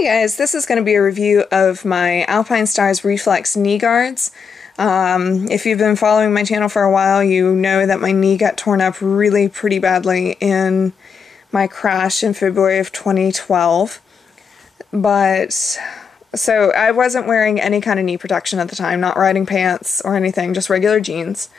Hey guys, this is going to be a review of my Alpinestars Reflex knee guards. Um, if you've been following my channel for a while, you know that my knee got torn up really pretty badly in my crash in February of 2012. But, so I wasn't wearing any kind of knee protection at the time, not riding pants or anything, just regular jeans.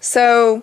So,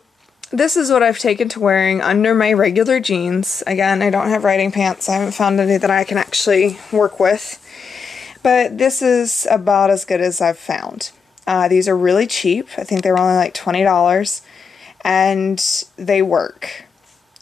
this is what I've taken to wearing under my regular jeans. Again, I don't have riding pants. I haven't found any that I can actually work with. But this is about as good as I've found. Uh, these are really cheap. I think they were only like $20. And they work.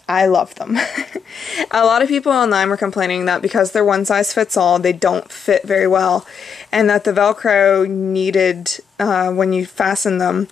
I love them. a lot of people online were complaining that because they're one size fits all, they don't fit very well. And that the Velcro needed, uh, when you fasten them,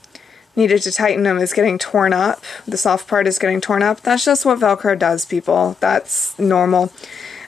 needed to tighten them is getting torn up. The soft part is getting torn up. That's just what Velcro does, people. That's normal.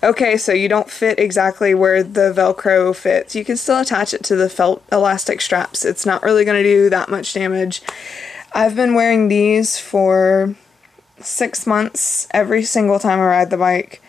Okay, so you don't fit exactly where the Velcro fits. You can still attach it to the felt elastic straps. It's not really going to do that much damage. I've been wearing these for six months every single time I ride the bike.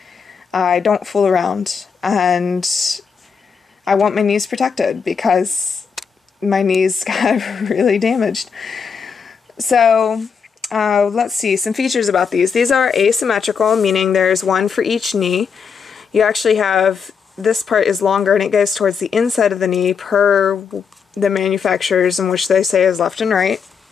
I don't fool around and I want my knees protected because my knees got really damaged. So uh, let's see some features about these. These are asymmetrical, meaning there's one for each knee. You actually have this part is longer and it goes towards the inside of the knee per the manufacturers in which they say is left and right.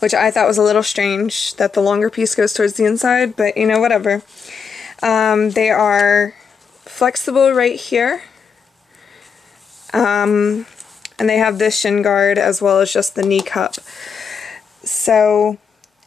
Which I thought was a little strange that the longer piece goes towards the inside, but you know, whatever. Um, they are flexible right here. Um, and they have this shin guard as well as just the knee cup. So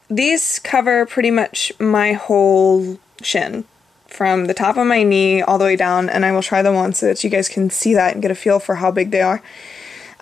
these cover pretty much my whole shin from the top of my knee all the way down and I will try them on so that you guys can see that and get a feel for how big they are.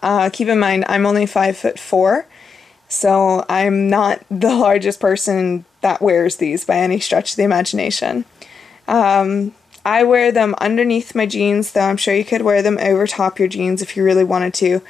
Uh, keep in mind I'm only five foot four so I'm not the largest person that wears these by any stretch of the imagination. Um, I wear them underneath my jeans though I'm sure you could wear them over top your jeans if you really wanted to.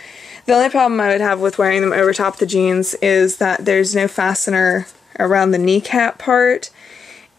The only problem I would have with wearing them over top the jeans is that there's no fastener around the kneecap part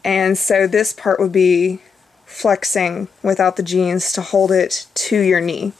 and so this part would be flexing without the jeans to hold it to your knee.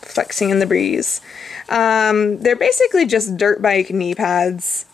Flexing in the breeze. Um, they're basically just dirt bike knee pads.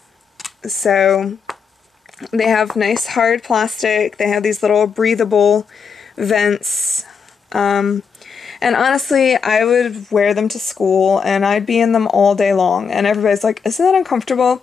So they have nice hard plastic. They have these little breathable vents. Um, and honestly, I would wear them to school and I'd be in them all day long. And everybody's like, isn't that uncomfortable?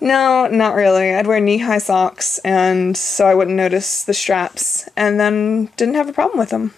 No, not really. I'd wear knee high socks and so I wouldn't notice the straps and then didn't have a problem with them.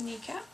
Kneecaps.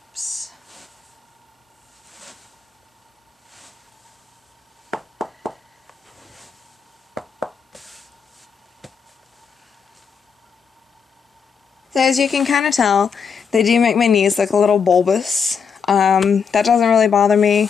So as you can kind of tell, they do make my knees look a little bulbous. Um, that doesn't really bother me.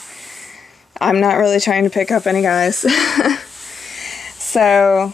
I'm not really trying to pick up any guys. so,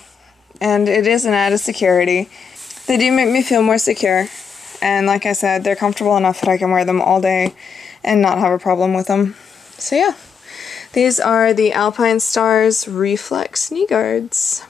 and it is an added security. They do make me feel more secure. And like I said, they're comfortable enough that I can wear them all day and not have a problem with them. So yeah, these are the Alpinestars Reflex knee guards.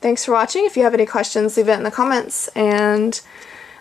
Thanks for watching. If you have any questions, leave it in the comments. And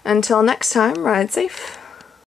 until next time, ride safe.